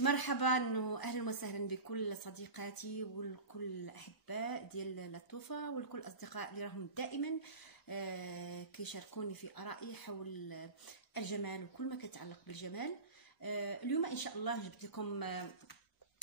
مرحبا واهلا وسهلا بكل صديقاتي وكل الاحباء ديال لطوفه وكل الاصدقاء اللي راهم دائما آه، كيشاركوني في آرائي حول الجمال وكل ما كيتعلق بالجمال. آه، اليوم إن شاء الله جبت لكم آه،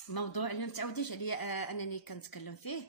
موضوع اللي ما متعوديش عليا أنني كنتكلم فيه.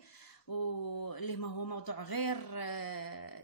واللي ما هو موضوع غير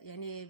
يعني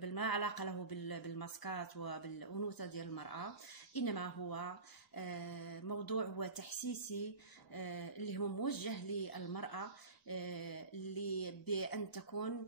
بالما علاقة له بالماسكات وبالأنوثة ديال المرأة إنما هو آه، موضوع هو تحسيسي آه، اللي هو موجه للمرأة آه، اللي بأن تكون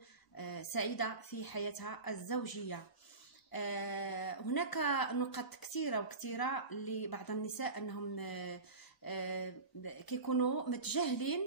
سعيدة في حياتها الزوجية. هناك نقط كثيرة وكثيرة لبعض النساء أنهم كيكونوا متجاهلين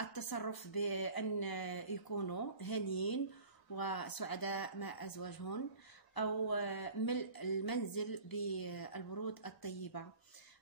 التصرف بأن يكونوا هانيين وسعداء مع ازواجهن أو ملء المنزل بالورود الطيبة.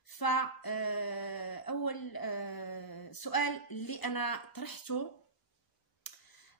فاول آه، سؤال اللي أنا طرحته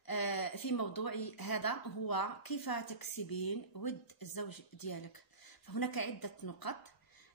آه، في موضوعي هذا هو كيف تكسبين ود الزوج ديالك؟ فهناك عدة نقط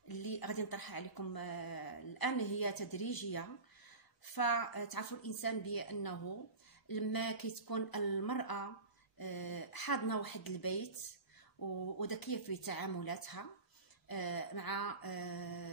اللي غادي نطرحها عليكم آه، الآن هي تدريجية. فتعرفوا الإنسان بأنه لما كتكون المرأة حاضنة واحد البيت وذكية في تعاملاتها آه، مع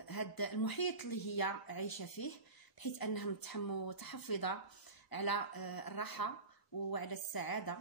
هذا آه، المحيط اللي هي عايشة فيه بحيث انها متحفظه على آه، الراحة وعلى السعادة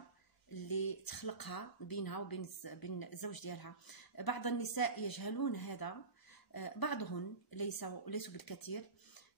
اللي تخلقها بينها وبين بين الزوج ديالها. بعض النساء يجهلون هذا بعضهن ليس ليسوا بالكثير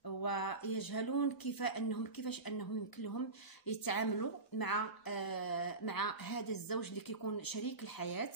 ويجهلون كيف أنهم كيفاش أنهم يمكن لهم يتعاملوا مع آه، مع هذا الزوج اللي كيكون شريك الحياة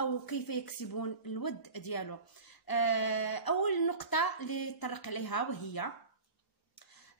أو كيف يكسبون الود ديالو. آه، أول نقطة اللي طرق عليها وهي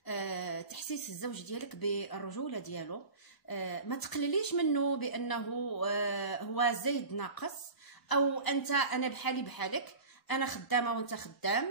آه، تحسيس الزوج ديالك بالرجولة ديالو. ما تقلليش منه بأنه هو زايد ناقص أو أنت أنا بحالي بحالك أنا خدامة وأنت خدام.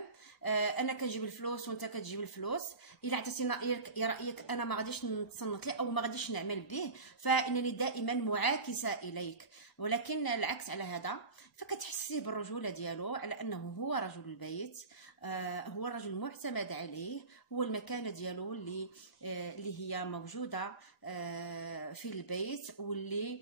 أنا كنجيب الفلوس وأنت كتجيب الفلوس. إلا عطيتي رايك رأيك أنا ما غاديش نتصنت ليه أو ما غاديش نعمل به فإنني دائما معاكسة إليك. ولكن العكس على هذا فكتحسي بالرجولة ديالو على أنه هو رجل البيت آه هو الرجل المعتمد عليه هو المكانة ديالو اللي آه اللي هي موجودة آه في البيت واللي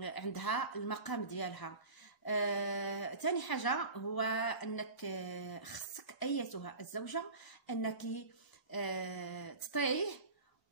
عندها المقام ديالها. آه، ثاني حاجة هو أنك آه، خصك أيتها الزوجة أنك آه، تطيعيه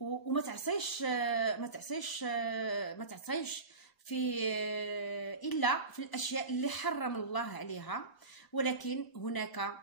وما تعصيش آه، ما تعصيش آه، ما تعصيش في آه، إلا في الأشياء اللي حرم الله عليها. ولكن هناك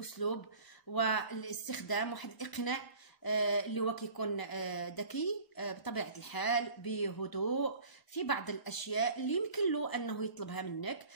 أسلوب والاستخدام واحد الإقناع آه، اللي هو كيكون آه، ذكي. آه، بطبيعة الحال بهدوء في بعض الأشياء اللي يمكن له أنه يطلبها منك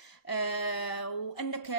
وأنك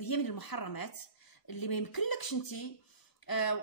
هي من المحرمات اللي ما يمكنلكش أنت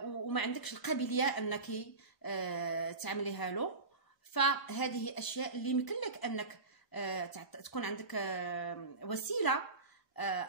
وما عندكش القابلية أنك تعمليها له. فهذه أشياء اللي يمكن لك انك تكون عندك وسيلة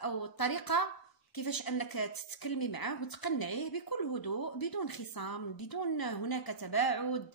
أو طريقة كيفاش أنك تتكلمي معاه وتقنعيه بكل هدوء بدون خصام بدون هناك تباعد آه،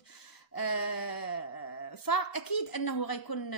فأكيد أنه غيكون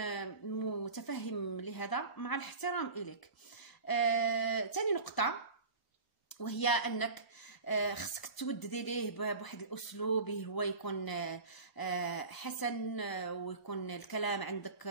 متفهم لهذا مع الاحترام إليك. ثاني آه، نقطة وهي أنك آه، خصك توددي ليه بواحد الأسلوب هو يكون حسن ويكون الكلام عندك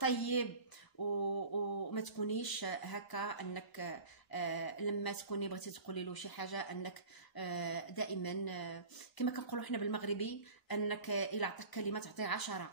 طيب. وما تكونيش هكا أنك آه، لما تكوني بغيتي تقولي له شي حاجة أنك آه، دائما آه، كما كنقولوا حنا بالمغربي أنك الا عطاك كلمة تعطي عشرة.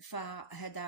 فهذا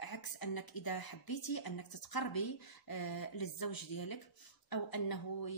عكس أنك إذا حبيتي أنك تتقربي للزوج ديالك. أو أنه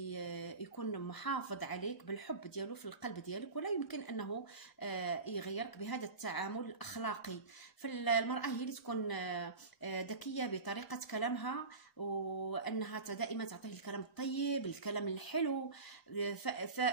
يكون محافظ عليك بالحب ديالو في القلب ديالك ولا يمكن أنه آه، يغيرك بهذا التعامل الأخلاقي. فالمرأة هي اللي تكون آه، ذكية بطريقة كلامها وأنها دائما تعطيه الكلام الطيب الكلام الحلو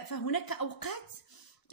فهناك أوقات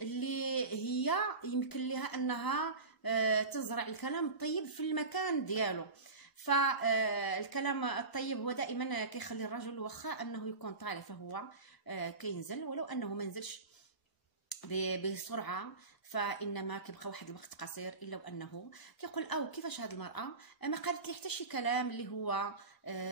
اللي هي يمكن لها أنها آه، تزرع الكلام الطيب في المكان ديالو. فالكلام الطيب هو دائما كيخلي الرجل واخا أنه يكون طالع فهو آه، كينزل ولو أنه ما نزلش بسرعة فإنما كيبقى واحد الوقت قصير إلا وأنه كيقول أو كيفاش هاد المرأة؟ ما قالت لي حتى شي كلام اللي هو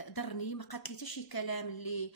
ضرني ما قالت لي حتى شي كلام اللي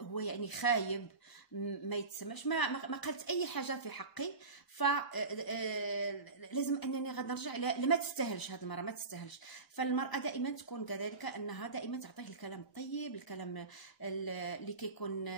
هو يعني خايب. ما يتسمعش ما ما قالت أي حاجة في حقي. ف آه، آه، لازم أنني غادي نرجع لما تستاهلش هذه المرأة ما تستاهلش. فالمرأة دائما تكون كذلك أنها دائما تعطيه الكلام الطيب الكلام اللي كيكون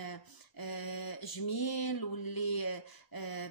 آه، جميل واللي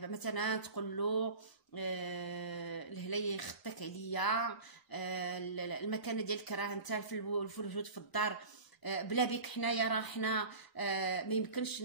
مثلا تقول له الهلاي خطك عليا المكانة ديالك راه انت في الوجود في الدار. آه، بلا بيك حنايا راه حنا آه، ما يمكنش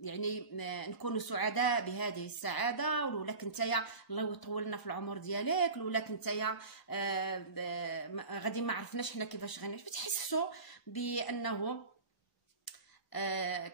يعني نكونوا سعداء بهذه السعادة. ولولا كنتيا الله يطول لنا في العمر ديالك. لولا كنتيا آه، غادي ما عرفناش حنا كيفاش غنعيش. بتحسوا بأنه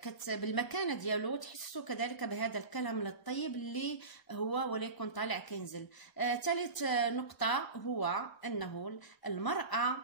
كت بالمكانة ديالو تحسوا كذلك بهذا الكلام الطيب اللي هو وليكن طالع كينزل. ثالث نقطة هو أنه المرأة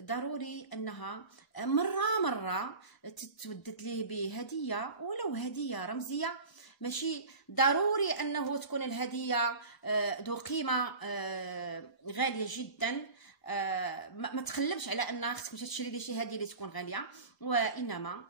ضروري أنها مرة مرة تتودد ليه بهدية ولو هدية رمزية. ماشي ضروري أنه تكون الهدية آه، ذو قيمة آه، غالية جدا. آه، ما تقلبش على ان خصك تشري لي شي هدية اللي تكون غالية وإنما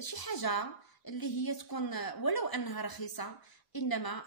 شي حاجة اللي هي تكون ولو أنها رخيصة إنما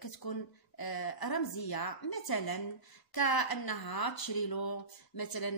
كتكون رمزية. مثلا كأنها تشري له مثلا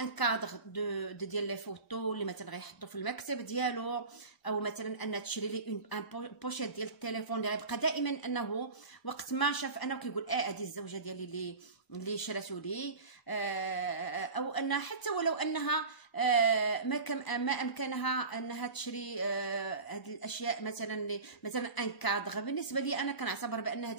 un cadre de, de ديال les photos اللي مثلا غيحطو في المكتب ديالو أو مثلا ان تشري لي une pochette ديال التليفون اللي غيبقى دائما أنه وقت ما شاف أنا كيقول آه هذه الزوجة ديالي اللي اللي شراتو لي آه أو أنها حتى ولو أنها آه ما كم ما امكانها أنها تشري آه هذه الأشياء مثلا مثلا أن كادر بالنسبة لي أنا كنعتبر بأن هذه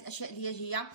الأشياء اللي هي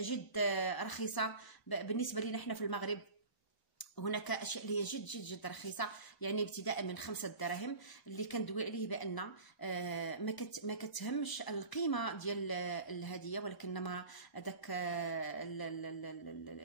جد رخيصة. بالنسبة لنا إحنا في المغرب هناك أشياء اللي هي جد جد جد رخيصة يعني ابتداء من خمسة دراهم اللي كندوي عليه بأن آه، ما كت ما كتهمش القيمة ديال الهدية ولكنما هذاك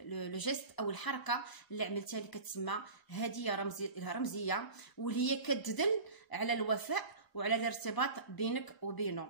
لو جيست أو الحركة اللي عملتها اللي كتسمى هدية رمزيه رمزية واللي هي كتدل على الوفاء وعلى الارتباط بينك وبينه.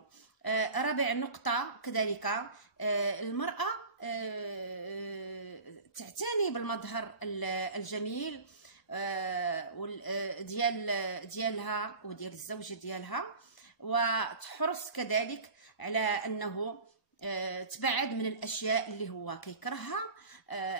رابع نقطة كذلك آه، المرأة آه، تعتني بالمظهر الجميل آه، ديال ديالها وديال الزوج ديالها. وتحرص كذلك على أنه تبعد من الأشياء اللي هو كيكرهها.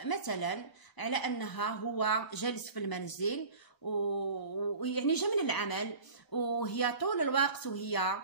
مثلا على أنها هو جالس في المنزل ويعني جا من العمل وهي طول الوقت وهي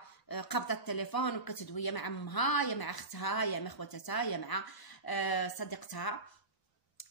قابضة التليفون وكتدوي يا مع أمها يا مع أختها يا مع خواتاتها يا مع آه، صديقتها.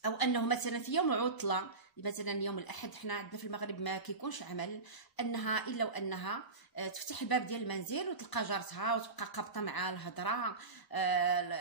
أو أنه مثلا في يوم عطلة مثلا يوم الأحد حنا عندنا في المغرب ما كيكونش عمل أنها إلا وأنها آه، تفتح الباب ديال المنزل وتلقى جارتها وتبقى قابطة مع الهضرة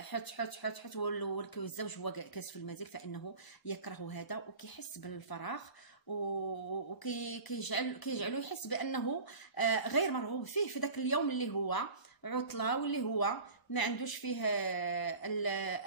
حت حت حت حت والزوج هو جالس في المنزل فإنه يكره هذا وكيحس بالفراغ وكيجعل كيجعلو يحس بأنه آه، غير مرغوب فيه في ذاك اليوم اللي هو عطلة واللي هو ما عندوش فيه آه،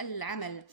العمل.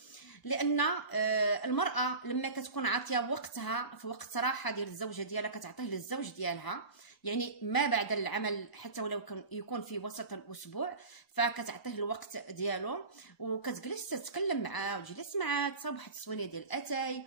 لأن آه، المرأة لما كتكون عاطية وقتها في وقت راحة ديال الزوجة ديالها كتعطيه للزوج ديالها يعني ما بعد العمل حتى ولو يكون في وسط الأسبوع فكتعطيه الوقت ديالو وكتجلس تتكلم معاه وتجلس معاه تصاوب واحد التصوينيه ديال الأتاي. آه،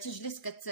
تجلس كت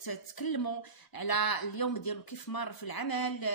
تتكلموا على اليوم ديالو كيف مر في العمل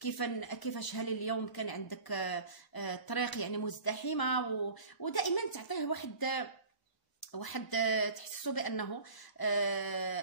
كيف كيفاش هل اليوم كان عندك آه، يعني مزدحمة ودائما تعطيه واحد واحد تحسوا بأنه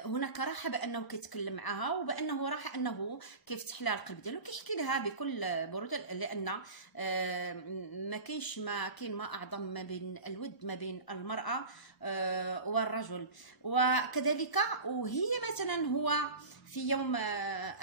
هناك راحة بأنه كيتكلم معها وبأنه راحه أنه كيفتح لها القلب ديالو. كيحكي لها بكل برودة لأن ما كاينش ما كاين ما أعظم ما بين الود ما بين المرأة آه، والرجل. وكذلك وهي مثلا هو في يوم آه،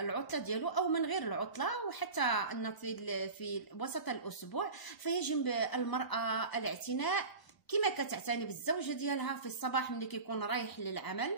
العطلة ديالو أو من غير العطلة وحتى أن في في وسط الأسبوع فيجب المرأة الاعتناء كما كتعتني بالزوجه ديالها في الصباح ملي كيكون رايح للعمل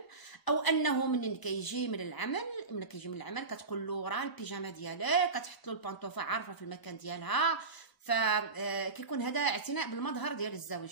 أو أنه منين كيجي من العمل ملي كيجي من العمل كتقول له راه البيجامة ديالك كتحط له البانطوفه عارفة في المكان ديالها. فكيكون هذا اعتناء بالمظهر ديال الزوج.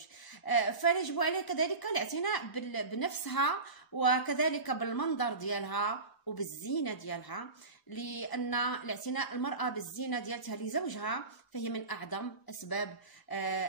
فيجب عليه كذلك الاعتناء بنفسها وكذلك بالمنظر ديالها وبالزينة ديالها لأن الاعتناء المرأة بالزينة ديالتها لزوجها فهي من أعظم أسباب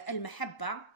المحبة.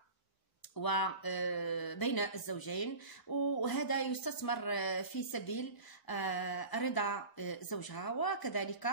وبين آه، الزوجين. وهذا يستثمر آه، في سبيل آه، رضا زوجها وكذلك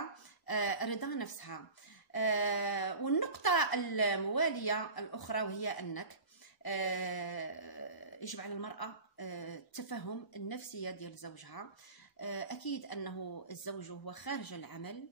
رضا نفسها. والنقطة الموالية الأخرى وهي أنك يجب على المرأة تفهم النفسية ديال زوجها. أكيد أنه الزوج هو خارج العمل.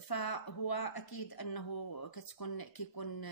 فهو أكيد أنه كتكون كيكون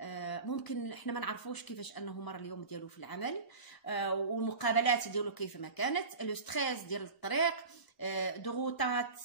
آه، ممكن إحنا ما نعرفوش كيفاش أنه مر اليوم ديالو في العمل آه، والمقابلات ديالو كيف ما كانت لو ستريس ديال الطريق آه، ضغوطات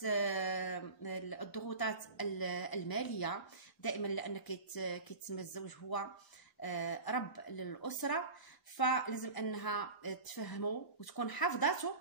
الضغوطات المالية دائما لأن كيتسمى الزوج هو رب للأسرة فلازم أنها تفهمه وتكون حافظاته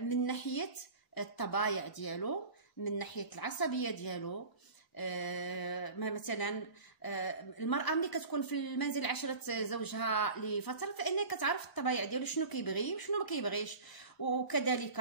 من ناحية الطبايع ديالو من ناحية العصبية ديالو. آه مثلا آه المرأة ملي كتكون في المنزل عشرة زوجها لفترة فإنها كتعرف الطبايع ديالو شنو كيبغي وشنو ما كيبغيش. وكذلك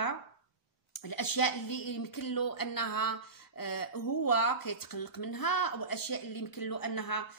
الأشياء اللي يمكن له أنها آه هو كيتقلق منها والاشياء اللي يمكن له أنها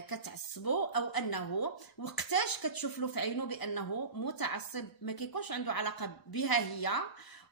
كتعصبو أو أنه وقتاش كتشوف له في عينه بأنه متعصب. ما كيكونش عنده علاقة بها هي.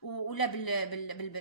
ولا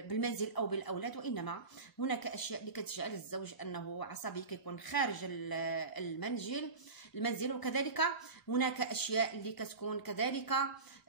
بالمنزل أو بالأولاد وإنما هناك أشياء اللي كتجعل الزوج أنه عصبي كيكون خارج المنزل المنزل. وكذلك هناك أشياء اللي كتكون كذلك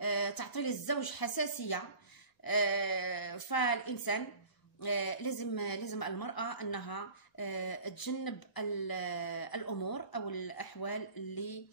آه، تعطي للزوج حساسية آه، فالإنسان آه، لازم لازم المرأة أنها تجنب الأمور أو الأحوال اللي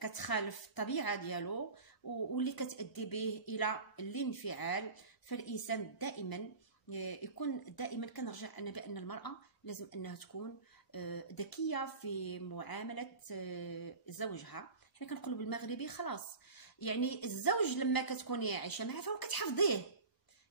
كتخالف الطبيعة ديالو. واللي كتأدي به إلى الانفعال. فالإنسان دائما آه، يكون دائما كنرجع أنا بأن المرأة لازم أنها تكون آه، ذكية في معاملة آه، زوجها. حنا كنقولوا بالمغربي خلاص. يعني الزوج لما كتكوني عايشه معاه فهو كتحفظيه.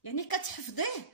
يعني كتحفظيه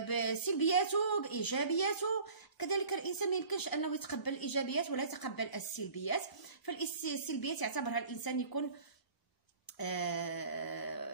بسلبياته بإيجابياته. كذلك الإنسان ما يمكنش أنه يتقبل الإيجابيات ولا يتقبل السلبيات. فالسلبيات يعتبرها الإنسان يكون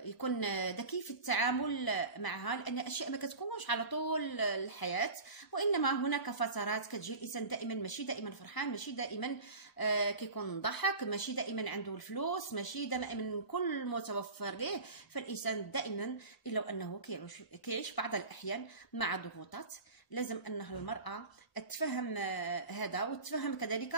يكون ذكي في التعامل معها لأن الأشياء ما كتكونش على طول الحياة وإنما هناك فترات كتجي الإنسان دائما ماشي دائما فرحان ماشي دائما آه، كيكون ضحك ماشي دائما عنده الفلوس ماشي دائما كل متوفر ليه فالإنسان دائما إلا انه كيعيش كيعيش بعض الأحيان مع ضغوطات. لازم انها المرأة تفهم آه، هذا وتفهم كذلك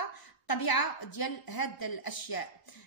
الطبيعة ديال هاد الأشياء. آه،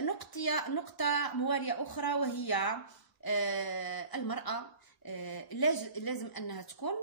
نقطة نقطة موالية أخرى وهي آه، المرأة آه، لازم أنها تكون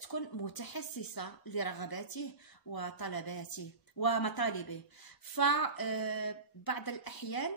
تكون متحسسة لرغباته وطلباته ومطالبه. فبعض الأحيان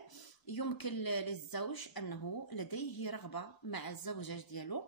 يمكن للزوج أنه لديه رغبة مع الزوجة ديالو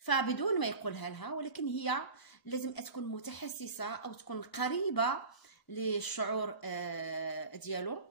فبدون ما يقولها لها ولكن هي لازم تكون متحسسة أو تكون قريبة للشعور ديالو.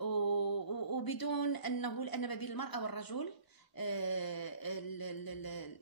وبدون انه لأن ما بين المرأة والرجل آه،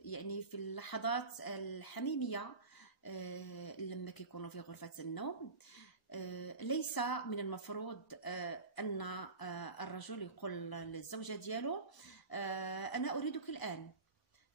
يعني في اللحظات الحميمية آه، لما كيكونوا في غرفة النوم آه، ليس من المفروض أن الرجل يقول للزوجة ديالو أنا أريدك الآن.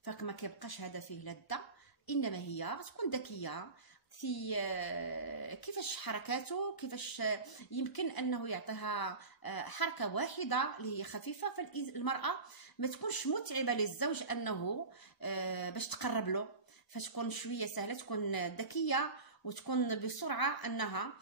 فما كيبقاش هذا فيه لذة إنما هي تكون ذكية في آه، كيفاش حركاته كيفاش يمكن أنه يعطيها آه، حركة واحدة اللي هي خفيفة. فالمراه ما تكونش متعبة للزوج أنه آه، باش تقرب له. فتكون شوية سهلة تكون ذكية وتكون بسرعة أنها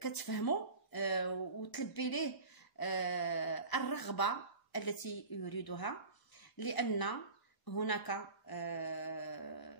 كتفهمه وتلبي له الرغبة التي يريدها. لأن هناك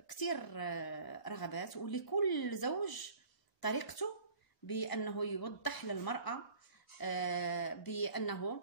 كثير آه، رغبات ولكل زوج طريقته بأنه يوضح للمرأة آه، بأنه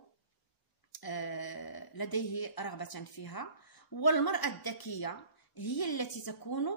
آه، لديه رغبة فيها. والمرأة الذكية هي التي تكون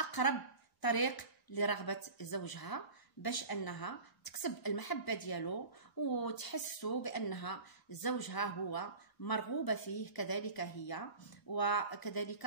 أقرب طريق لرغبة زوجها باش أنها تكسب المحبة ديالو وتحسوا بأنها زوجها هو مرغوبه فيه كذلك هي وكذلك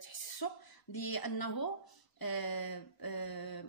تحسوا بانه آه، آه،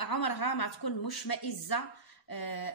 عمرها ما تكون مشمئزة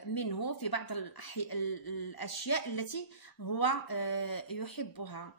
منه في بعض الأشياء التي هو يحبها.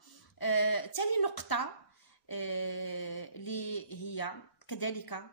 تالي نقطة اللي هي كذلك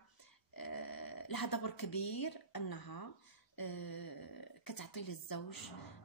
لها دور كبير أنها آه، كتعطي للزوج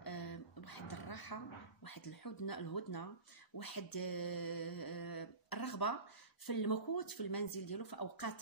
آه، واحد الراحة واحد الهدنه الهدنة واحد آه، الرغبة في المكوث في المنزل ديالو في أوقات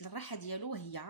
الراحة ديالو هي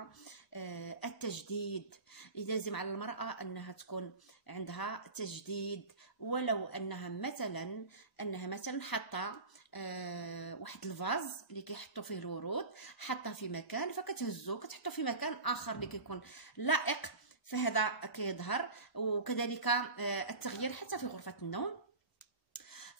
التجديد. يلزم على المرأة أنها تكون عندها تجديد ولو أنها مثلا أنها مثلا حاطة آه واحد الفاز اللي كيحطوا فيه الورود حاطة في مكان فكتهزو كتحطو في مكان آخر اللي كيكون لائق فهذا كيظهر. وكذلك آه التغيير حتى في غرفة النوم.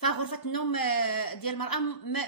فغرفة النوم آه، ديال المرأة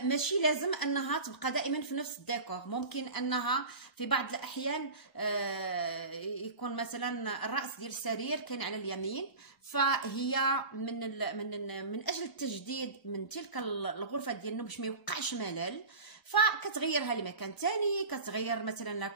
ماشي لازم أنها تبقى دائما في نفس الديكور. ممكن أنها في بعض الأحيان آه، يكون مثلا الرأس ديال السرير كان على اليمين فهي من من من أجل التجديد من تلك الغرفة ديال النوم باش ما يوقعش ملل فكتغيرها لمكان تاني كتغير مثلا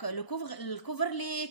الكوفرلي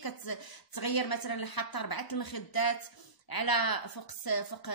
كتغير مثلا حاطه أربعة المخدات. على فوق فوق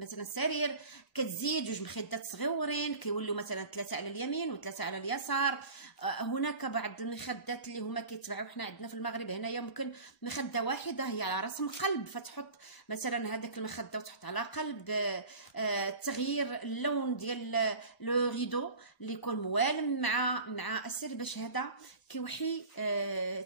مثلا السرير كتزيد جوج مخدات صغيورين كيولوا مثلا ثلاثة على اليمين وثلاثة على اليسار. هناك بعض المخدات اللي هما كيتباعوا حنا عندنا في المغرب هنايا ممكن مخدة واحدة هي على رسم قلب فتحط مثلا هذاك المخدة وتحط على قلب. تغيير اللون ديال لو ريدو اللي يكون موالم مع مع السرير باش هذا كيوحي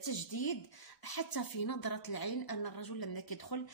تجديد. حتى في نظرة العين أن الرجل لما كيدخل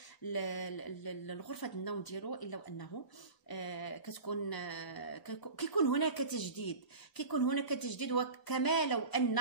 لغرفة النوم ديالو إلا وأنه آه، كتكون آه، كيكون هناك تجديد. كيكون هناك تجديد وكما لو أن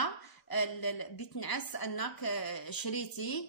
بيت نعاس أنك شريتي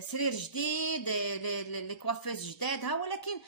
سرير جديد les coiffeuses جداد ولكن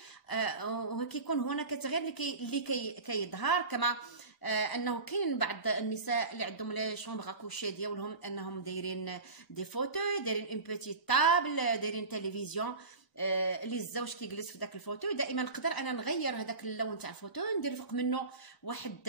كيكون هناك تغيير اللي كيظهر كما آه، أنه كاين بعض النساء اللي عندهم les chambres à coucher ديالهم أنهم دايرين des fauteuils دايرين une petite table دايرين تلفزيون آه، اللي الزوج كيجلس في داك ال fauteuil دائما نقدر أنا نغير هذاك اللون تاع ال fauteuil ندير فوق منه واحد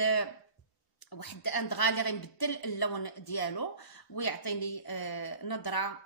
واحد اندغا اللي غنبدل اللون ديالو ويعطيني آه، نظرة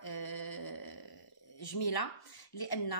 جميلة لأن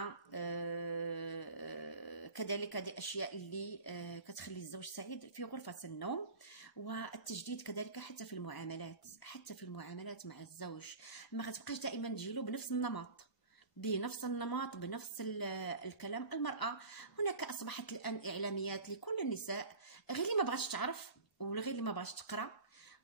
كذلك هذه اشياء اللي آه، كتخلي الزوج سعيد في غرفة النوم والتجديد كذلك حتى في المعاملات حتى في المعاملات مع الزوج. ما غتبقاش دائما تجيلو بنفس النمط بنفس النمط بنفس الكلام. المرأة هناك أصبحت الآن إعلاميات لكل النساء غير اللي ما بغاش تعرف وغير اللي ما بغاش تقرأ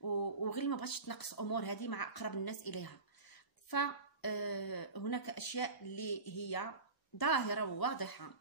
وغير اللي ما بغاش تناقص أمور هذه مع أقرب الناس إليها. فهناك آه، أشياء اللي هي ظاهرة وواضحة.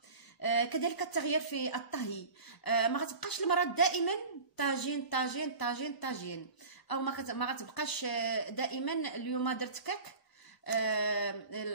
كذلك التغيير في الطهي. آه، ما غتبقاش المراه دائما طاجين طاجين طاجين طاجين. أو ما غتبقاش آه، دائما اليوم درت كاك.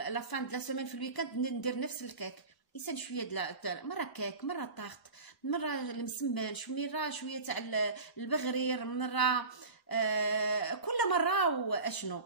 لا فان لا سيمين في الويكاند ندير نفس الكاك. إنسان شوية دلا مرة كاك مرة طاغط مرة المسمن شوية شوية تاع البغرير مرة كل مرة. وأشنو؟ آه،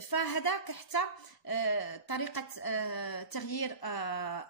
فهذاك حتى آه، طريقة آه، تغيير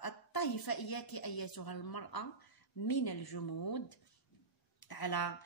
الطهي فإياك أيتها المرأة من الجمود على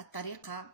الطريقة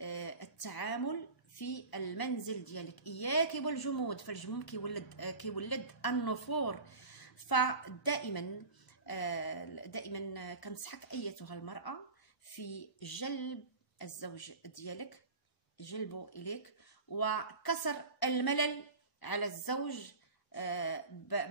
للتعامل في المنزل ديالك. إياك والجمود فالجمود كيولد كيولد النفور. فدائما دائما كنصحك أيتها المرأة في جلب الزوج ديالك جلبه إليك وكسر الملل على الزوج آه،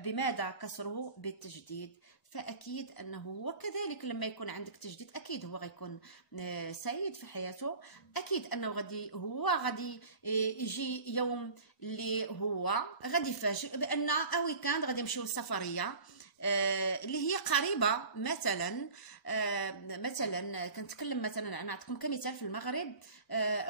بماذا كسره؟ بالتجديد. فأكيد أنه وكذلك لما يكون عندك تجديد أكيد هو غيكون آه، سعيد في حياته. أكيد أنه غادي هو غادي آه، يجي يوم اللي هو غادي يفاجئ بأن weekend غادي يمشيو لسفريه آه، اللي هي قريبة مثلا آه، مثلا كنتكلم مثلا أنا نعطيكم كمثال في المغرب آه،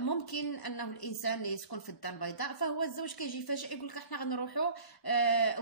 ممكن أنه الإنسان يسكن في الدار البيضاء فهو الزوج كيجي فجأة يقول لك إحنا غنروحوا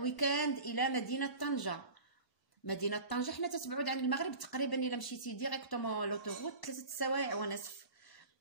weekend إلى مدينة طنجة. مدينة طنجة حنا تتبعد عن المغرب تقريبا إلا مشيتي directement l'autoroute ثلاثة سوايع ونصف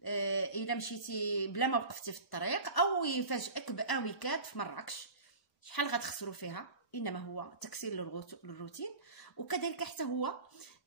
آه، إلا مشيتي بلا ما وقفتي في الطريق أو يفاجئك بان weekend في مراكش. شحال غتخسروا فيها؟ إنما هو تكسير للروتين. وكذلك حتى هو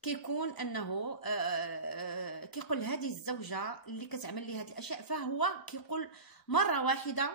كيكون أنه آه، آه، كيقول هذه الزوجة اللي كتعمل لي هذه الأشياء فهو كيقول مرة واحدة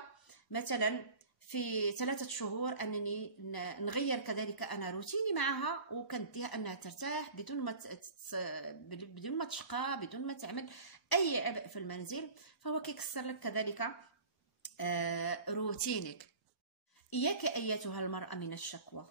مثلا في ثلاثة شهور أنني نغير كذلك أنا روتيني معها وكنديها أنها ترتاح بدون ما بدون ما تشقى بدون ما تعمل أي عبء في المنزل فهو كيكسر لك كذلك آه، روتينك. إياك أيتها المرأة من الشكوى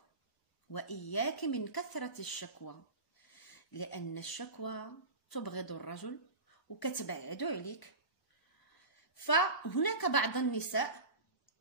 وإياك من كثرة الشكوى لأن الشكوى تبغض الرجل وكتبعد عليك. فهناك بعض النساء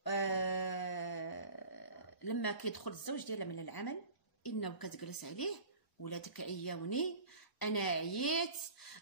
آه لما كيدخل الزوج ديالها من العمل إنه كتجلس عليه ولادك عياوني أنا عييت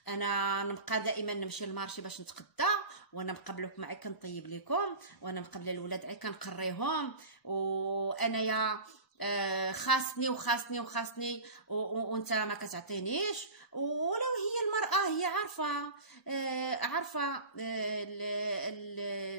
أنا نبقى دائما نمشي للمارشي باش نتقدى وأنا مقابلك معي كنطيب لكم وأنا مقابله الولاد عي كنقريهم. وانايا آه خاصني وخاصني وخاصني وانت ما كتعطينيش. ولو هي المرأة هي عارفة آه عارفة آه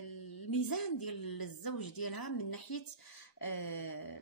الميزان ديال الزوج ديالها من ناحية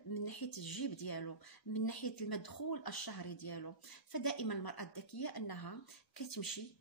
من ناحية الجيب ديالو من ناحية المدخول الشهري ديالو. فدائما المرأة الذكية أنها كتمشي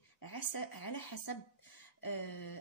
على حسب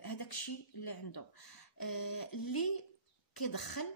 هذاك الشيء اللي عنده. اللي كيدخل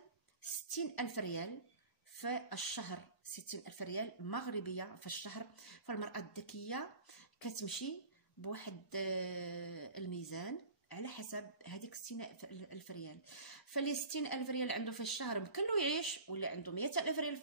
ستين ألف ريال في الشهر ستين ألف ريال مغربية في الشهر. فالمرأة الذكية كتمشي بواحد آه، الميزان على حسب هذيك ستين ألف ريال. فاللي ستين ألف ريال عنده في الشهر له يعيش واللي عنده مئة ألف ريال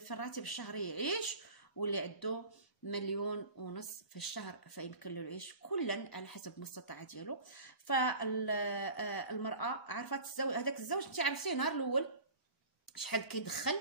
في الراتب الشهري يعيش واللي عنده مليون ونص في الشهر فيمكن له يعيش كلا على حسب المستطاع ديالو. فالمراه آه، عرفت الزوج هذاك الزوج انت عرفتيه نهار الأول شحال كيدخل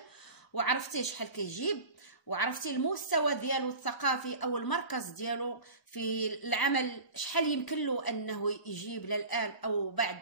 وعرفتي شحال كيجيب وعرفتي المستوى ديالو الثقافي أو المركز ديالو في العمل شحال يمكن له أنه يجيب للآن أو بعد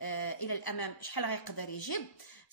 آه إلى الأمام شحال غيقدر يجيب.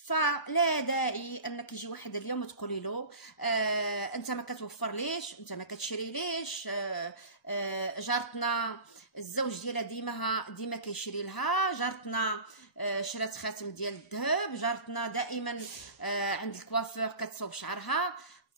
فلا داعي أنك يجي واحد اليوم وتقولي له آه أنت ما كتوفر ليش؟ أنت ما كتشري ليش؟ آه آه جارتنا الزوج ديالها ديما ديما كيشري لها. جارتنا آه شرات خاتم ديال الذهب. جارتنا دائما آه عند الكوافير كتصوب شعرها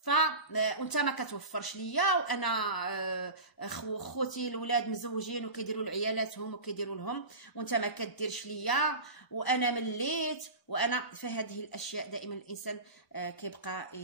ف آه، وانت ما كتوفرش ليا وأنا آه، خو خوتي الاولاد مزوجين وكيديروا لعيالاتهم وكيديروا لهم وانت ما كديرش ليا وأنا مليت وأنا فهذه الأشياء دائما الإنسان آه، كيبقى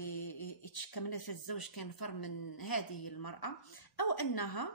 يتشكى منها فالزوج كينفر من هذه المرأة أو أنها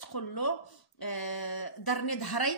تقول له درني ظهري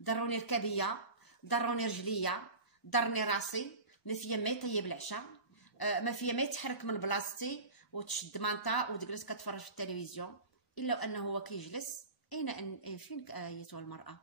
دروني ركبيه دروني رجليا درني راسي فيا ما يطيب العشاء ما فيا ما يتحرك من بلاصتي وتشد مانطا وتجلس كتفرج في التلفزيون. إلا انه هو كيجلس أين ان فين ايتها المرأة؟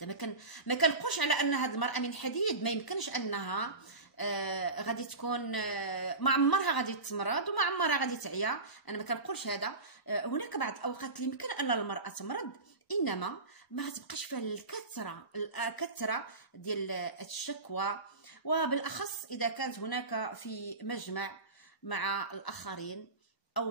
ما كان ما كنقولش على أن هذه المرأة من حديد. ما يمكنش أنها آه غادي تكون آه ما عمرها غادي تمرض وما عمرها غادي تعيا. أنا ما كنقولش هذا. آه هناك بعض الاوقات اللي يمكن أن المرأة تمرض. إنما ما تبقاش فيها الكثرة الكثره ديال الشكوى وبالأخص إذا كانت هناك في مجمع مع الآخرين أو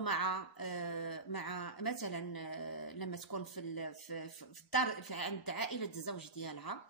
مع آه، مع مثلا آه، لما تكون في في الدار عند عائلة الزوج ديالها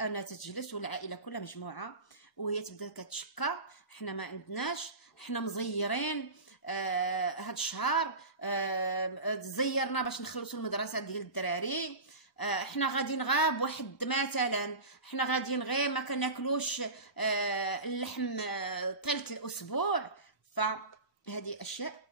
أنا تتجلس والعائلة كلها مجموعة وهي تبدأ كتشكى حنا ما عندناش حنا مزيرين آه هاد الشهر آه زيرنا باش نخلصوا المدرسة ديال الدراري آه، حنا غادي نغاب واحد مثلا. حنا غادي غير ما كناكلوش آه، اللحم آه، طيلة الأسبوع. فهذه أشياء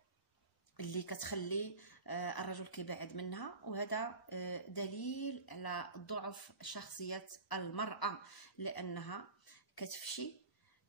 اللي كتخلي الرجل كيبعد منها. وهذا دليل على ضعف شخصية المرأة لأنها كتفشي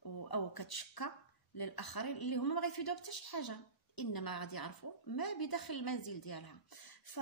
أو كتشكى للآخرين اللي هما ما غيفيدوها بحتى شي حاجة. إنما غادي يعرفوا ما بداخل المنزل ديالها. ف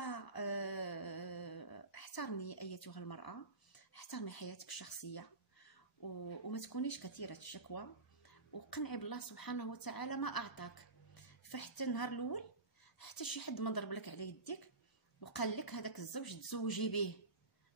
احترمي أيتها المرأة احترمي حياتك الشخصية وما تكونيش كثيرة الشكوى وقنعي بالله سبحانه وتعالى ما أعطاك. فحتى النهار الأول حتى شي حد ما ضرب لك على يديك وقال لك هذاك الزوج تزوجي به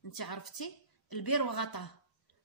أنت عرفتي؟ البير وغطاه.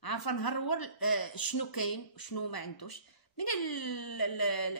عارفة نهار الأول آه، شنو كاين وشنو ما عندوش؟ من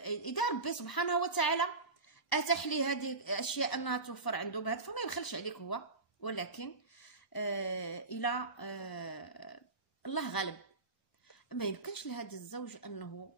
إذا ربي سبحانه وتعالى أتاح لي هذه الأشياء أنها توفر عنده بهذا فما يبخلش عليك هو ولكن آه إلى آه الله غالب. ما يمكنش لهذا الزوج أنه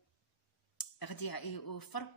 غادي يوفر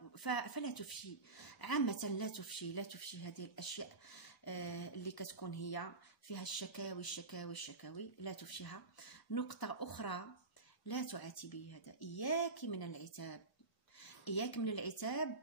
فلا تفشي. عامة لا تفشي لا تفشي هذه الأشياء آه، اللي كتكون هي فيها الشكاوي الشكاوي الشكاوي لا تفشيها. نقطة أخرى لا تعاتبي هذا. إياك من العتاب. إياك من العتاب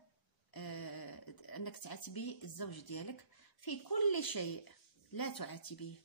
آه، أنك تعاتبي الزوج ديالك في كل شيء. لا تعاتبيه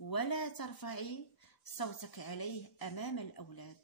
ولا ترفعي صوتك عليه أمام الأولاد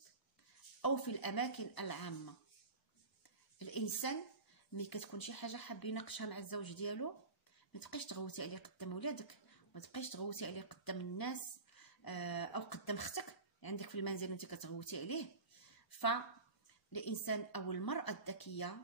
أو في الأماكن العامة. الإنسان ملي كتكون شي حاجة حاب يناقشها مع الزوج ديالو ما تبقيش تغوتي عليه قدام ولادك ما تبقيش تغوتي عليه قدام الناس آه، أو قدام أختك. عندك في المنزل وانت كتغوتي عليه. فالإنسان أو المرأة الذكية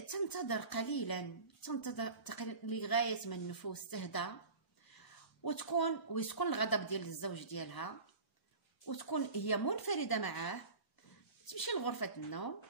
تنتظر قليلا تنتظر تقريبا لغاية ما النفوس تهدى وتكون ويسكن الغضب ديال الزوج ديالها وتكون هي منفردة معاه تمشي لغرفة النوم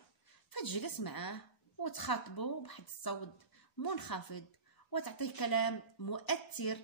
فتجلس معاه وتخاطبه بواحد الصوت منخفض وتعطيه كلام مؤثر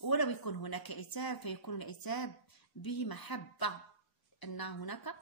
ولو يكون هناك عتاب فيكون العتاب بمحبة أن هناك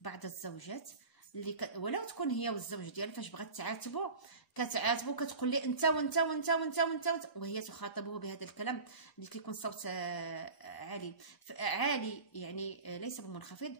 بعض الزوجات اللي ك... ولو تكون هي والزوج ديالها فاش بغات تعاتبو كتعاتبو كتقول لي انت وانت وانت وانت وانت, وانت وهي تخاطبه بهذا الكلام اللي كيكون صوت آه، عالي. عالي يعني آه، ليس بمنخفض.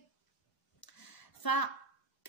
ف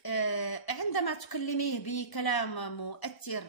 آه، عندما تكلميه بكلام مؤثر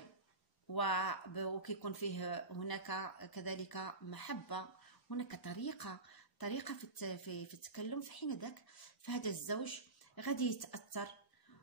وكيكون فيه هناك كذلك محبة هناك طريقة طريقة في في التكلم في حين ذاك فهذا الزوج غادي يتأثر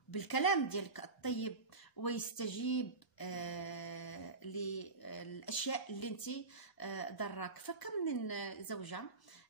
بالكلام ديالك الطيب ويستجيب آه للأشياء اللي انت آه ضراك فكم من زوجة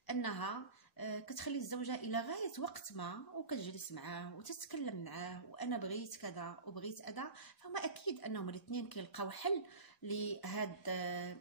أنها آه، كتخلي الزوجة إلى غاية وقت ما وكتجلس معاه وتتكلم معاه وأنا بغيت كذا وبغيت أذا. فما أكيد أنهم الاثنين كيلقاو حل لهذا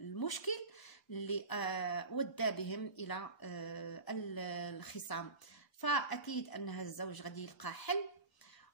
المشكل اللي آه، ودى بهم آه، الخصام. فأكيد أن الزوج غادي يلقى حل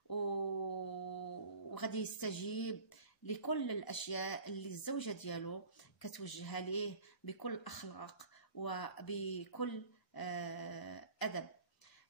وغادي يستجيب لكل الأشياء اللي الزوجة ديالو كتوجهها ليه بكل أخلاق وبكل آه،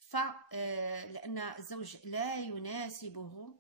فلأن آه، الزوج لا يناسبه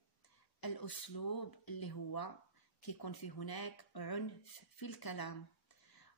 الأسلوب اللي هو كيكون فيه هناك عنف في الكلام.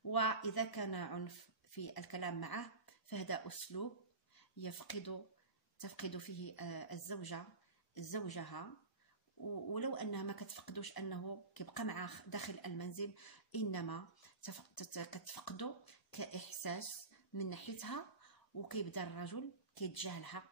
وإذا كان عنف في الكلام معه فهذا أسلوب يفقد تفقد فيه آه، الزوجة زوجها. ولو أنها ما كتفقدوش أنه كيبقى معاه داخل المنزل إنما كتفقدو كإحساس من ناحيتها وكيبدا الرجل كيتجاهلها.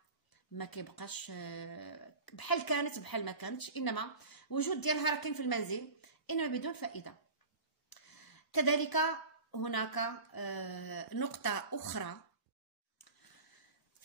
ما كيبقاش آه، بحال كانت بحال ما كانتش. إنما وجود ديالها راه كاين في المنزل إنما بدون فائدة. كذلك هناك آه، نقطة أخرى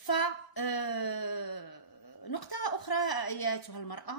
ف آه، نقطة أخرى أيتها المرأة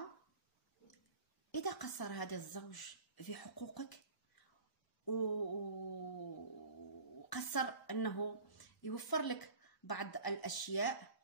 إذا قصر هذا الزوج في حقوقك وقصر أنه يوفر لك بعض الأشياء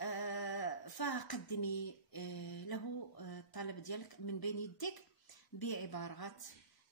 آه، فقدمي آه، له الطلب ديالك من بين يديك بعبارات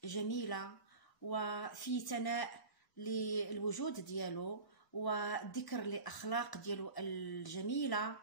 جميلة وفي ثناء للوجود ديالو وذكر لأخلاق ديالو الجميلة.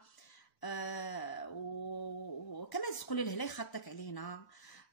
وكمان تقولي له لا يخطك علينا.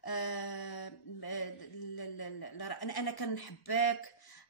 آه، أنا أنا كنحبك.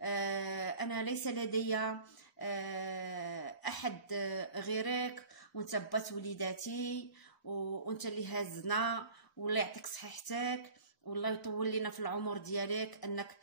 آه، أنا ليس لدي آه، أحد غيرك. وأنت بات وليداتي. وأنت اللي هازنا والله يعطيك صحيحتك. والله يطول لنا في العمر ديالك. أنك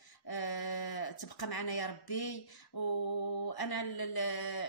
تبقى معنا يا ربي. وأنا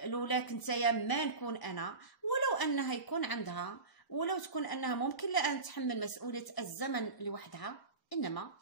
لولاك نتايا ما نكون أنا ولو أنها يكون عندها ولو تكون أنها ممكن لا أن تحمل مسؤولية الزمن لوحدها إنما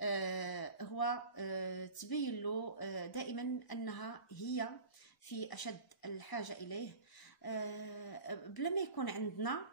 آه هو آه تبين له آه دائما أنها هي في أشد الحاجة إليه. آه بلا ما يكون عندنا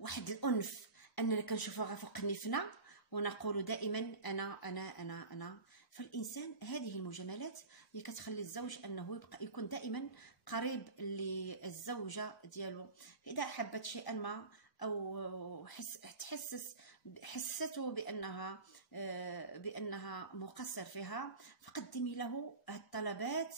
واحد الأنف أننا كنشوفوها فوق كنفنا ونقول دائما أنا أنا أنا أنا. فالإنسان هذه المجاملات هي كتخلي الزوج أنه يبقى يكون دائما قريب للزوجة ديالو. إذا احبت شيئا ما أو حس تحسس حسته بأنها آه، بأنها مقصر فيها فقدمي له الطلبات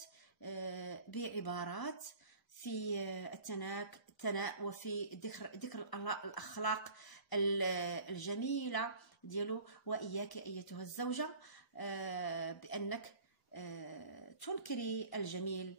آه، بعبارات في التناك الثناء وفي ذكر ذكر الأخلاق الجميلة. ديالو واياك أيتها الزوجة آه، بأنك تنكري الجميل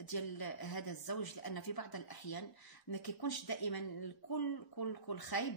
ديال هذا الزوج لأن في بعض الأحيان ما كيكونش دائما الكل كل كل خايب.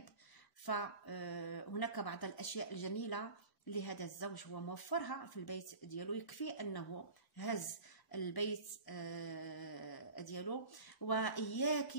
فهناك بعض الأشياء الجميلة لهذا الزوج هو موفرها في البيت ديالو يكفي أنه هز البيت آه، ديالو. وإياك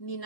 من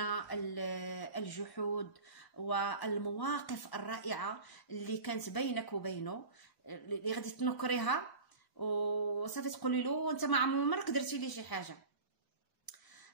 الجحود والمواقف الرائعة اللي كانت بينك وبينه اللي غادي تنكريها. وصافي تقولي له أنت ما عمرك درتي لي شي حاجة.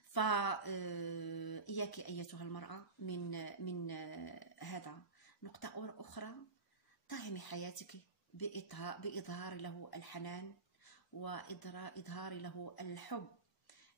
ف آه، إياك أيتها المرأة من من هذا. نقطة أخرى طعمي حياتك بإظهار له الحنان. وإظهار له الحب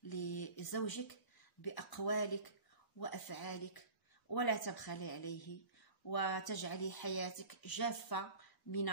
لزوجك بأقوالك وأفعالك. ولا تبخلي عليه وتجعلي حياتك جافة من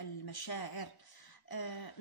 المشاعر. آه،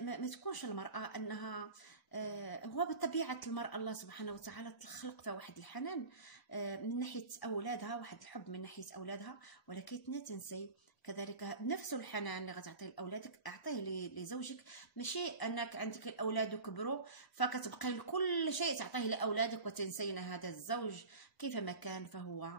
ما تكونش المرأة أنها آه، هو بطبيعة المرأة الله سبحانه وتعالى خلق فيها واحد الحنان آه، من ناحية أولادها واحد الحب من ناحية أولادها ولكن تنسي كذلك نفس الحنان اللي غتعطيه لأولادك أعطيه لزوجك. ماشي أنك عندك الأولاد وكبروا فكتبقى كل شيء تعطيه لأولادك وتنسين هذا الزوج كيفما كان فهو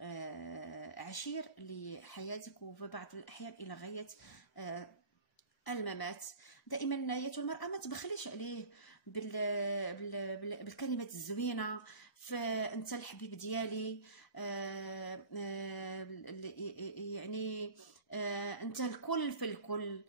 آه، عشير لحياتك. وفي بعض الأحيان إلى غاية آه، الممات. دائما يا المرأة ما تبخليش عليه. بال... بال... بالكلمات الزوينة فانت الحبيب ديالي آه آه يعني آه انت الكل في الكل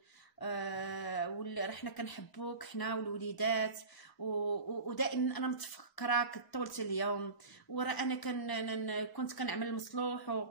حنا كنحبوك حنا والوليدات ودائما أنا متفكراك طول اليوم ورا أنا كان كنت كنعمل مصلوح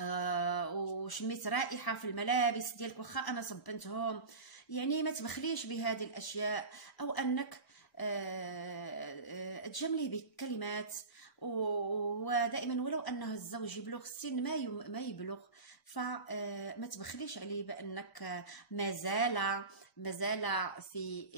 آه وشميت رائحة في الملابس ديالك واخا أنا صبنتهم يعني ما تبخليش بهذه الأشياء أو أنك آه، آه، تجملي بكلمات ودائما ولو أنه الزوج يبلغ السن ما ما يبلغ فما آه، تبخليش عليه بأنك مازال مازال في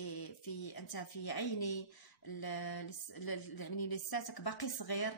في أنت في عيني يعني لساتك باقي صغير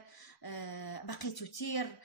باقي تثير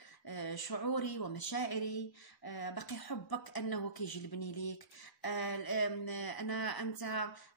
شعوري ومشاعري باقي حبك أنه كيجلبني ليك. أنا أنت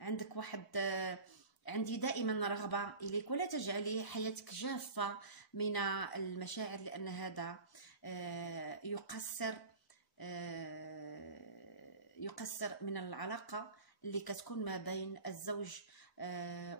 عندك واحد عندي دائما رغبة إليك ولا تجعلي حياتك جافة من المشاعر لأن هذا آه، يقصر آه، يقصر من العلاقة اللي كتكون ما بين الزوج آه،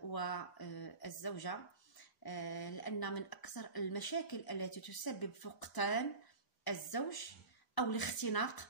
والزوجة لأن من أكثر المشاكل التي تسبب فقدان الزوج أو الاختناق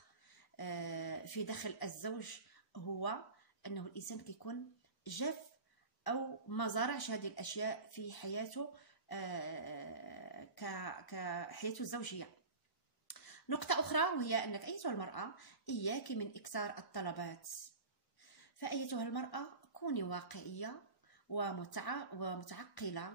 في داخل الزوج هو أنه الإنسان كيكون جاف أو ما زرعش هذه الأشياء في حياته آه، كحياته الزوجية. نقطة أخرى وهي أنك أيتها المرأة إياك من إكثار الطلبات. فأيتها المرأة كوني واقعية ومتعقلة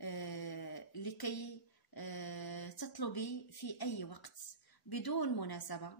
آه، لكي آه، تطلبي في أي وقت بدون مناسبة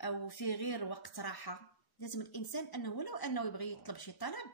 أو في غير وقت راحة. لازم الإنسان أنه ولو أنه يبغي يطلب شي طلب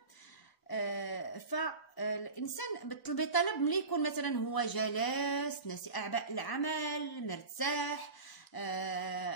آه، فالانسان بطلبي طلب ملي يكون مثلا هو جالس ناسي أعباء العمل مرتاح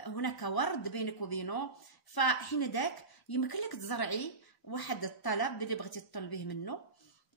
هناك ورد بينك وبينه فحين ذاك يمكن لك تزرعي واحد الطلب اللي بغيتي تطلبيه منه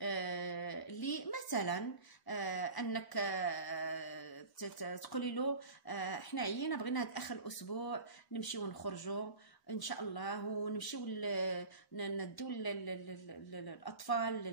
آه، اللي مثلا أنك تقولي له إحنا عيينا بغينا هاد آخر الأسبوع نمشيو ونخرجوا إن شاء الله ونمشيو ندو الأطفال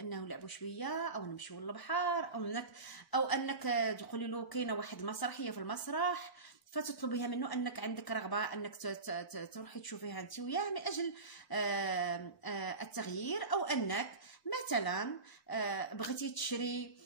انه يلعبوا شوية أو نمشيو للبحر أو انك أو أنك تقولي له كاينة واحد مسرحية في المسرح فتطلبيها منه أنك عندك رغبة أنك تروحي تشوفيها أنت وياه من أجل التغيير أو أنك مثلا بغيتي تشري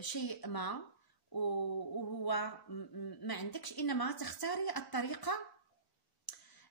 شيء ما وهو ما عندكش إنما تختاري الطريقة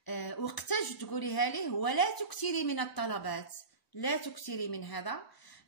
آه، وقتاش تقوليها ليه ولا تكثري من الطلبات لا تكثري من هذا.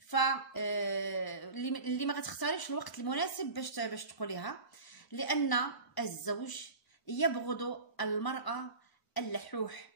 ف اللي ما غتختاريش الوقت المناسب باش باش تقوليها. لأن الزوج يبغض المرأة اللحوح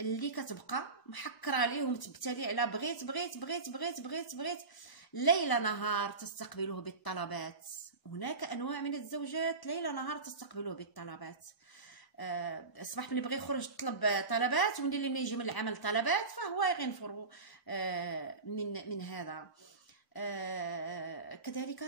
اللي كتبقى محكرة ليه ومثبته ليه على بغيت بغيت بغيت بغيت بغيت بغيت ليل نهار تستقبله بالطلبات. هناك أنواع من الزوجات ليل نهار تستقبله بالطلبات. أه صباح ملي بغى يخرج طلب طلبات وملي اللي يجي من العمل طلبات فهو يغنفر أه من من هذا. أه كذلك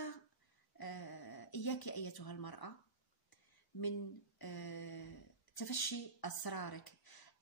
إياك أيتها المرأة من أه تفشي أسرارك.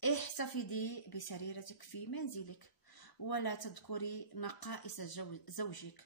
احتفظي بسريرتك في منزلك ولا تذكري نقائص زوجك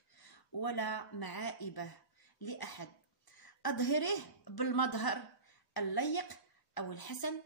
ولا معائبه لأحد. أظهريه بالمظهر الليق أو الحسن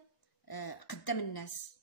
آه، قدام الناس.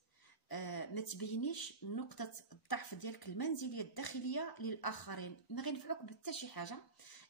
آه، ما تبينيش نقطة الضعف ديالك المنزلية الداخلية للآخرين. ما غينفعوك بحتى شي حاجة.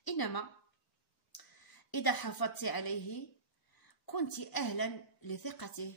إنما إذا حافظت عليه كنت أهلا لثقته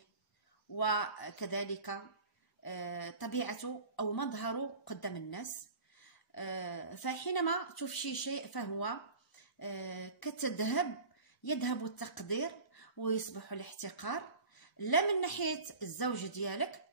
وكذلك آه، طبيعته أو مظهره قدام الناس. فحينما تفشي شيء فهو كتذهب يذهب التقدير ويصبح الاحتقار لا من ناحية الزوج ديالك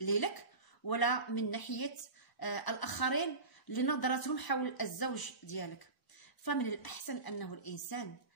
ليلك ولا من ناحية آه، الآخرين لنظرتهم حول الزوج ديالك. فمن الأحسن أنه الإنسان آه،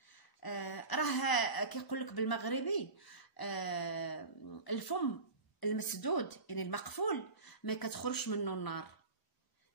راه كيقول لك بالمغربي آه، الفم المسدود يعني المقفول ما كتخرجش منه النار.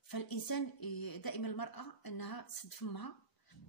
فالإنسان دائما المرأة إنها تسد فمها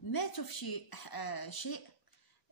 ما تفشي آه، شيء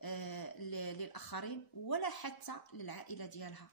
آه، للآخرين ولا حتى للعائلة ديالها.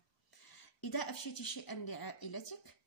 إذا أفشيتي شيئا لعائلتك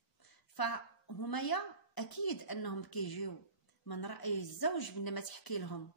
فهمايا أكيد أنهم كيجيو من رأي الزوج بينما تحكي لهم.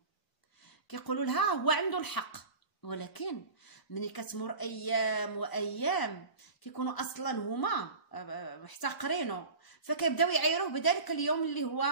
كيقولوا لها هو عنده الحق. ولكن ملي كتمر أيام وأيام كيكونوا أصلا هما آه، محتقرينه. فكيبداو يعيروه بذلك اليوم اللي هو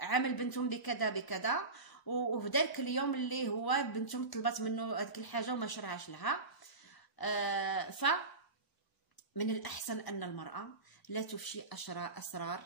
عامل بنتهم بكذا بكذا وفي ذلك اليوم اللي هو بنتهم طلبت منه هذيك الحاجة وما شرعش لها. آه ف من الأحسن أن المرأة لا تفشي أسرار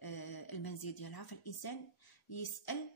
آه المنزل ديالها. فالإنسان يسأل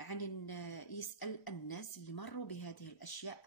عن يسأل الناس اللي مروا بهذه الأشياء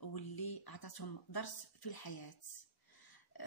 واللي عطاتهم درس في الحياة.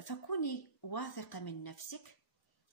فكوني واثقة من نفسك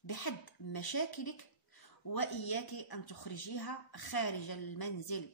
بحد مشاكلك وإياك أن تخرجيها خارج المنزل.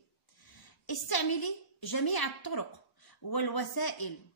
استعملي جميع الطرق والوسائل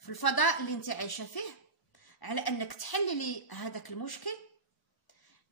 في الفضاء اللي انت عايشة فيه على أنك تحللي هذاك المشكل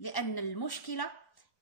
لأن المشكلة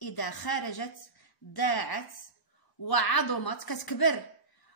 إذا خرجت ضاعت وعظمت كتكبر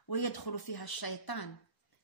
ويدخل فيها الشيطان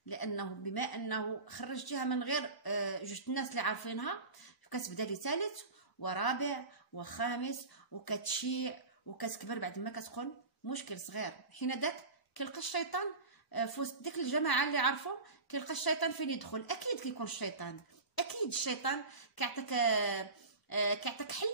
لأنه بما أنه خرجتيها من غير آه، جوج الناس اللي عارفينها كتبدا لثالث ورابع وخامس وكتشيع وكتكبر بعد ما كتكون مشكل صغير. حين ذاك كيلقى الشيطان آه، في وسط ديك الجماعة اللي عرفوا كيلقى الشيطان فين يدخل؟ أكيد كيكون الشيطان. أكيد الشيطان كيعطيك آه، كيعطيك حل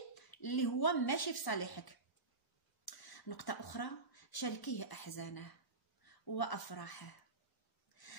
اللي هو ماشي في صالحك. نقطة أخرى شاركيه أحزانه وأفراحه.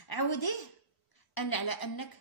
عوديه أن على أنك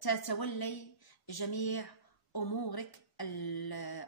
تتولي جميع أمورك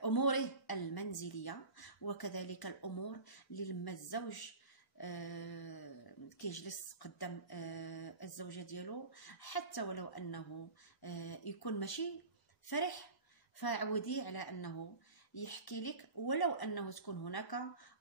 أموره المنزلية وكذلك الأمور لما الزوج آه، كيجلس قدام آه، الزوجة ديالو حتى ولو أنه آه، يكون ماشي فرح. فعودي على أنه يحكي لك ولو أنه تكون هناك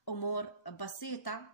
أمور بسيطة.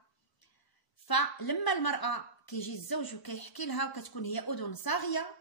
فلما المرأة كيجي الزوج وكيحكي لها وكتكون هي أذن صاغية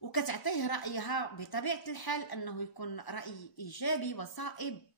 وكتعطيه رأيها بطبيعة الحال أنه يكون رأي إيجابي وصائب.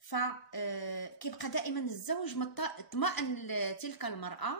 فكيبقى آه، دائما الزوج مطمئن لتلك المرأة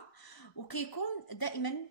وكيكون دائما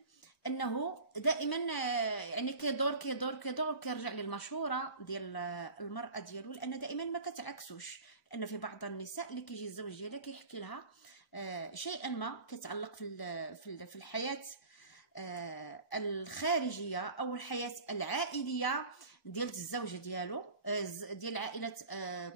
إنه دائما آه، يعني كيدور كيدور كيدور كيرجع للمشورة ديال المرأة ديالو لأن دائما ما كتعكسوش لأن في بعض النساء اللي كيجي الزوج ديالها كيحكي لها آه، شيئا ما كيتعلق في في الحياة آه، الخارجية أو الحياة العائلية ديال الزوجه ديالو آه، ديال عائلة آه،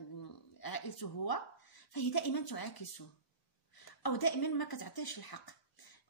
عائلته هو. فهي دائما تعاكسه. أو دائما ما كتعطيش الحق.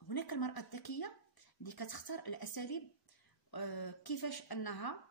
هناك المرأة الذكية اللي كتختار الأساليب كيفاش أنها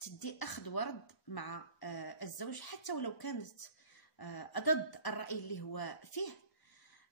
تدي أخذ ورد مع آه، الزوج حتى ولو كانت آه، ضد الرأي اللي هو فيه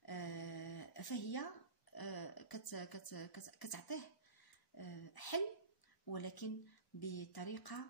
آه، فهي كت كت كت كتعطيه حل ولكن بطريقة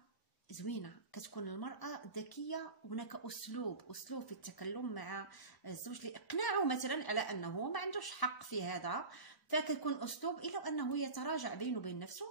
زوينة. كتكون المرأة ذكية هناك أسلوب أسلوب في التكلم مع الزوج لإقناعه مثلا على أنه ما عندوش حق في هذا. فكيكون أسلوب الا أنه يتراجع بينه وبين نفسه.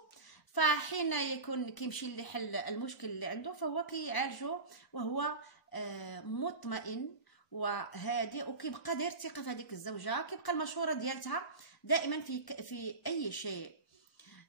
فحين يكون كيمشي لحل المشكل اللي عنده فهو كيعالجه وهو آه، مطمئن وهادئ وكيبقى داير الثقه في هذيك الزوجة كيبقى المشورة ديالتها دائما في في أي شيء.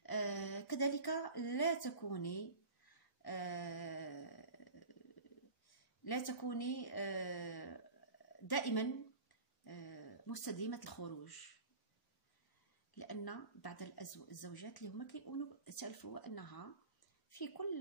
آه، كذلك لا تكوني آه، لا تكوني دائما مستديمة الخروج. لأن بعض الزوجات اللي هما كيقولوا سالفوا أنها في كل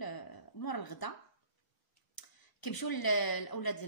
مور الغداء كيمشيو الاولاد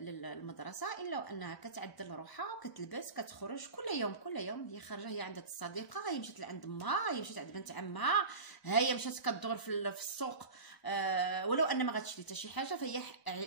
للمدرسه إلا وأنها كتعدل روحها وكتلبس كتخرج كل يوم كل يوم. هي خارجة هي عندها الصديقة هي مشات لعند أمها هي مشات عند بنت عمها هي مشات كدور في السوق أه ولو أن ما غتشري حتى شي حاجة فهي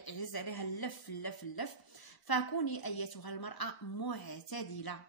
عز عليها اللف اللف اللف. فكوني أيتها المرأة معتدلة.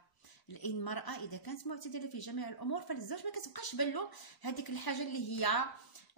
المراه اذا كانت معتدله في جميع الأمور فالزوج ما كتبقاش بالو هذيك الحاجة اللي هي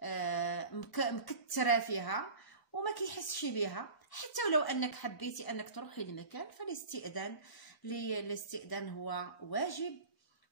آه، مكتره فيها وما كيحسش بها. حتى ولو انك حبيتي انك تروحي لمكان فالاستئذان الاستئذان هو واجب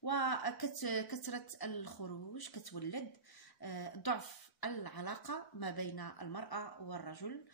وكثرة الخروج كتولد آه، ضعف العلاقة ما بين المرأة والرجل.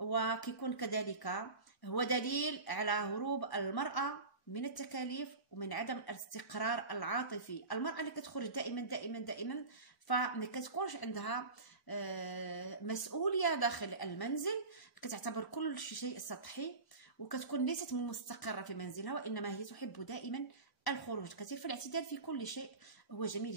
وكيكون كذلك هو دليل على هروب المرأة من التكاليف ومن عدم الاستقرار العاطفي. المرأة اللي كتخرج دائما دائما دائما فما كتكونش عندها آه، مسؤولية داخل المنزل. كتعتبر كل شيء سطحي وكتكون ليست مستقرة في منزلها وإنما هي تحب دائما الخروج. كثير فالاعتدال في كل شيء هو جميل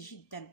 جدا.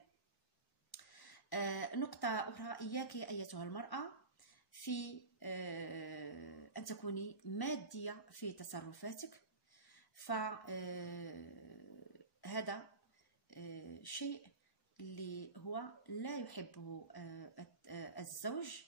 آه، نقطة أخرى إياك أيتها المرأة في آه، أن تكوني مادية في تصرفاتك. فهذا شيء اللي هو لا يحبه آه، آه، الزوج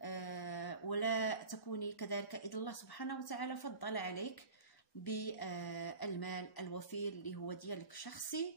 آه، ولا تكوني كذلك إذا الله سبحانه وتعالى فضل عليك بالمال الوفير اللي هو ديالك شخصي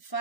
ف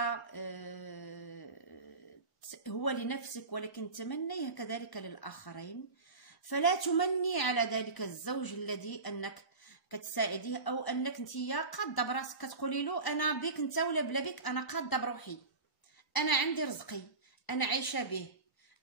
هو لنفسك ولكن تمنيه كذلك للآخرين. فلا تمني على ذلك الزوج الذي أنك كتساعديه أو أنك نتيا قاده براسك كتقولي له أنا بك أنت ولا بلا بك أنا قاده بروحي أنا عندي رزقي أنا عايشة به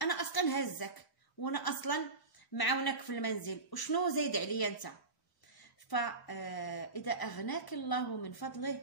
أنا أصلا هزك وأنا أصلا معاونك في المنزل. وشنو زايد عليا أنت؟ فاذا آه، أغناك الله من فضله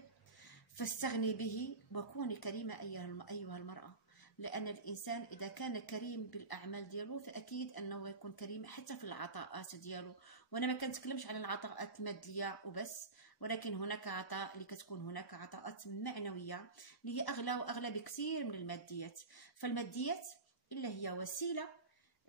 فاستغني به وكوني كريمة أيها المرأة. لأن الإنسان إذا كان كريم بالأعمال ديالو فأكيد أنه يكون كريم حتى في العطاءات ديالو. وأنا ما كنتكلمش على العطاءات المادية وبس ولكن هناك عطاء اللي كتكون هناك عطاءات معنوية اللي هي أغلى وأغلى بكثير من الماديات. فالماديات إلا هي وسيلة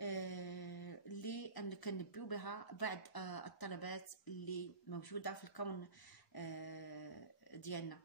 آه اللي كنبيو بها بعض آه الطلبات اللي موجودة في الكون آه ديالنا.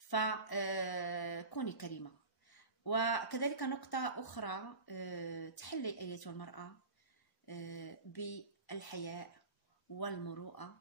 فكوني آه، كريمة. وكذلك نقطة أخرى آه، تحلي أيتها المرأة آه، بالحياء والمروءة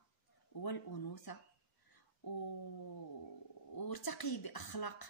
والأنوثة وارتقي بأخلاق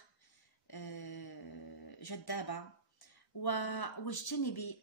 آه، جذابة واجتنبي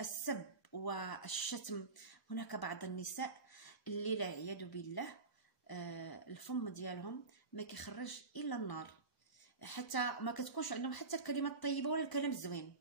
السب والشتم. هناك بعض النساء اللي لا عياذ بالله الفم ديالهم ما كيخرج إلا النار. حتى ما كتكونش عندهم حتى الكلمة الطيبة ولا الكلام الزوين.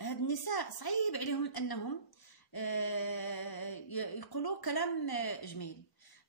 هاد النساء صعيب عليهم أنهم آه، يقولوا كلام جميل.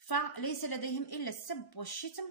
فليس لديهم إلا السب والشتم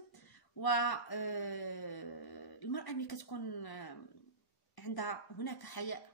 و آه، المرأة اللي كتكون آه، عندها هناك حياء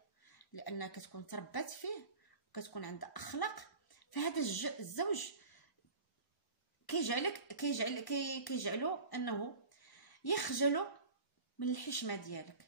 لأنها كتكون تربات فيه وكتكون عندها أخلاق فهذا الزوج كيجعلك كيجعل كيجعلو أنه يخجل من الحشمة ديالك.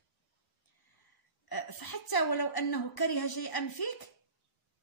أه، فحتى ولو أنه كره شيئا فيك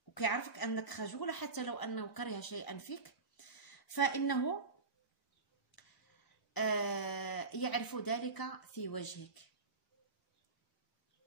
وكيعرفك أنك خجوله حتى لو أنه كره شيئا فيك فإنه أه، يعرف ذلك في وجهك.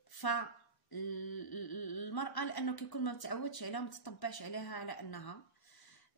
فلا المراه لأنه كيكون ما متعودش عليها ما تطبعش عليها على أنها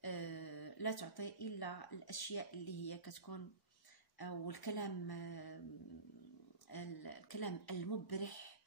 آه، لا تعطي إلا الأشياء اللي هي كتكون أو الكلام المبرح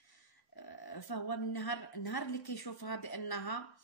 فهو من نهار النهار اللي كيشوفها بأنها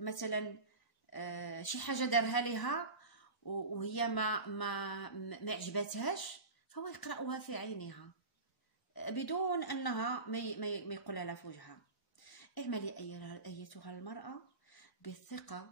مثلا شي حاجة دارها لها وهي ما ما ما عجبتهاش فهو يقرأها في عينها بدون أنها ما ما يقولها لها في وجهها. اعملي أيتها المرأة بالثقة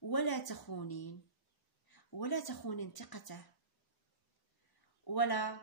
ولا تخونين ولا تخونين ثقته. ولا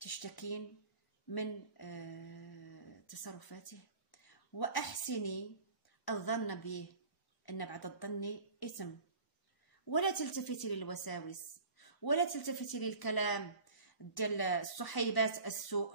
تشتكين من آه، تصرفاته. وأحسني الظن به أن بعد الظن إثم. ولا تلتفتي للوساوس ولا تلتفتي للكلام ديال الصحيبات السوء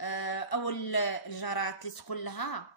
آه، أو الجارات اللي تقول لها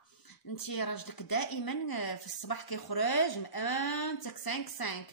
انت راجلك دائما آه، في الصباح كيخرج مامتك 5 5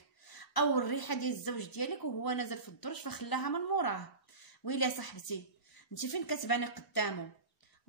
أو الريحه ديال الزوج ديالك وهو نازل في الدرج فخلاها من موراه. ويلي صاحبتي انت فين كتباني قدامه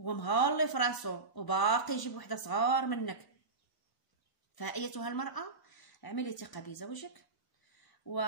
هو مهالي في راسو وباقي يجيب وحدة صغار منك. فأيتها المرأة اعملي ثقة بزوجك و...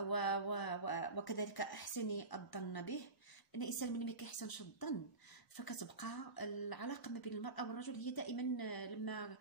و... و... و... وكذلك أحسني الظن به. ان الانسان من ما كيحسنش الظن فكتبقى العلاقة ما بين المرأة والرجل هي دائما لما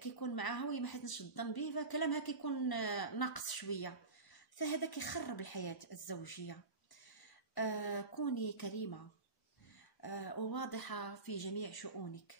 كيكون معاها وهي ما حسنش الظن به فكلامها كيكون آه، ناقص شوية. فهذا كيخرب الحياة الزوجية. آه، كوني كريمة وواضحة في جميع شؤونك.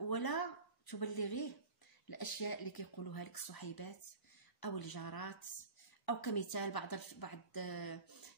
ولا تبلغيه الأشياء اللي كيقولوها لك الصحيبات أو الجارات أو كمثال بعض. بعض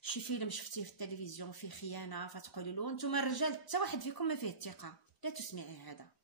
شي فيلم شفتيه في التلفزيون فيه خيانة فتقولي له أنتم الرجال حتى واحد فيكم ما فيه الثقة. لا تسمعي هذا.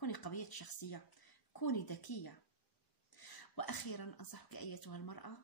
كوني قويه الشخصيه كوني ذكية. وأخيرا أنصحك أيتها المرأة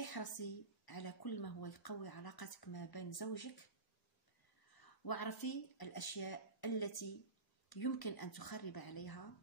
احرصي على كل ما هو يقوي علاقتك ما بين زوجك واعرفي الأشياء التي يمكن أن تخرب عليها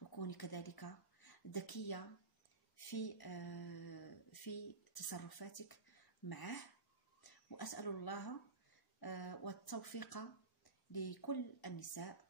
وكوني كذلك ذكية في آه، في تصرفاتك معه. وأسأل الله آه، والتوفيق لكل النساء.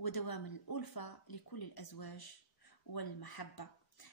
ودوام الألفة لكل الأزواج والمحبة.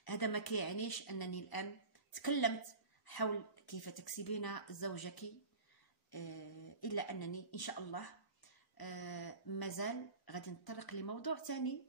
هذا ما كيعنيش أنني الآن تكلمت حول كيف تكسبين زوجك آه، إلا أنني إن شاء الله مازال غادي نتطرق لموضوع ثاني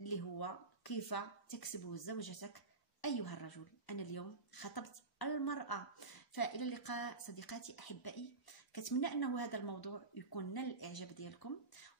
اللي هو كيف تكسب زوجتك أيها الرجل. أنا اليوم خطبت المرأة. فإلى اللقاء صديقاتي أحبائي كتمنى أنه هذا الموضوع يكون نال الإعجاب ديالكم.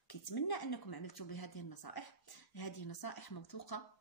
كيتمنى أنكم عملتوا بهذه النصائح. هذه نصائح موثوقة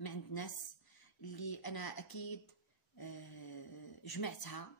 من عند ناس اللي أنا أكيد آه، جمعتها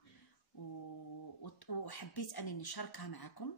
وحبيت أنني نشاركها معكم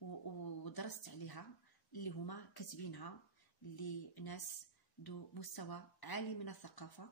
ودرست عليها اللي هما كاتبينها لناس ذو مستوى عالي من الثقافة.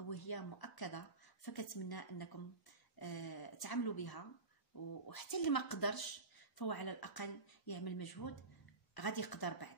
وهي مؤكدة فكتمنى أنكم آه، تعملوا بها وحتى اللي ما قدرش فهو على الأقل يعمل مجهود غادي يقدر بعد.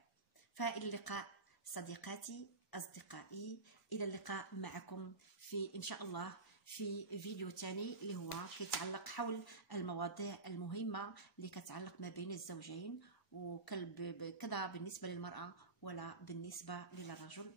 فإلى اللقاء صديقاتي أصدقائي. إلى اللقاء معكم في إن شاء الله في فيديو تاني اللي هو كيتعلق حول المواضيع المهمة اللي كتعلق ما بين الزوجين وكذا كذا بالنسبة للمرأة ولا بالنسبة للرجل.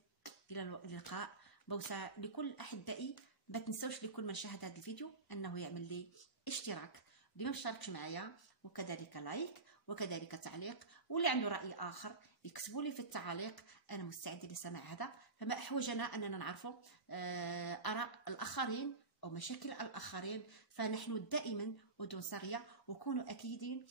إلى اللقاء. بوسة لكل أحبائي. ما تنسوش لكل من شاهد هذا الفيديو أنه يعمل لي اشتراك. اللي ما اشتركش معايا. وكذلك لايك وكذلك تعليق واللي عنده رأي آخر يكتبوا لي في التعاليق أنا مستعد لسماع هذا. فما أحوجنا أننا نعرف آه، آراء الآخرين أو مشاكل الآخرين. فنحن دائما أذن صاغية وكونوا أكيدين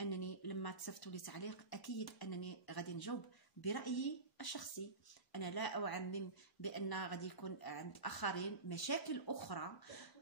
أنني لما تصفتوا لي تعليق أكيد أنني غادي نجاوب برأيي الشخصي. أنا لا أعمم بأن غادي يكون عند الآخرين مشاكل أخرى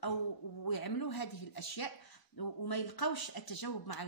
أو ويعملوا هذه الأشياء. وما يلقاوش التجاوب مع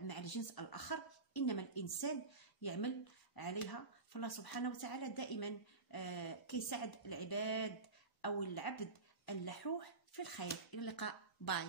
مع الجنس الآخر. إنما الإنسان يعمل عليها. فالله سبحانه وتعالى دائما آه، كيساعد العباد أو العبد اللحوح في الخير. إلى اللقاء. باي.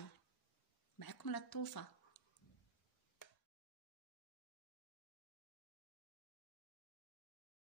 معكم لطوفة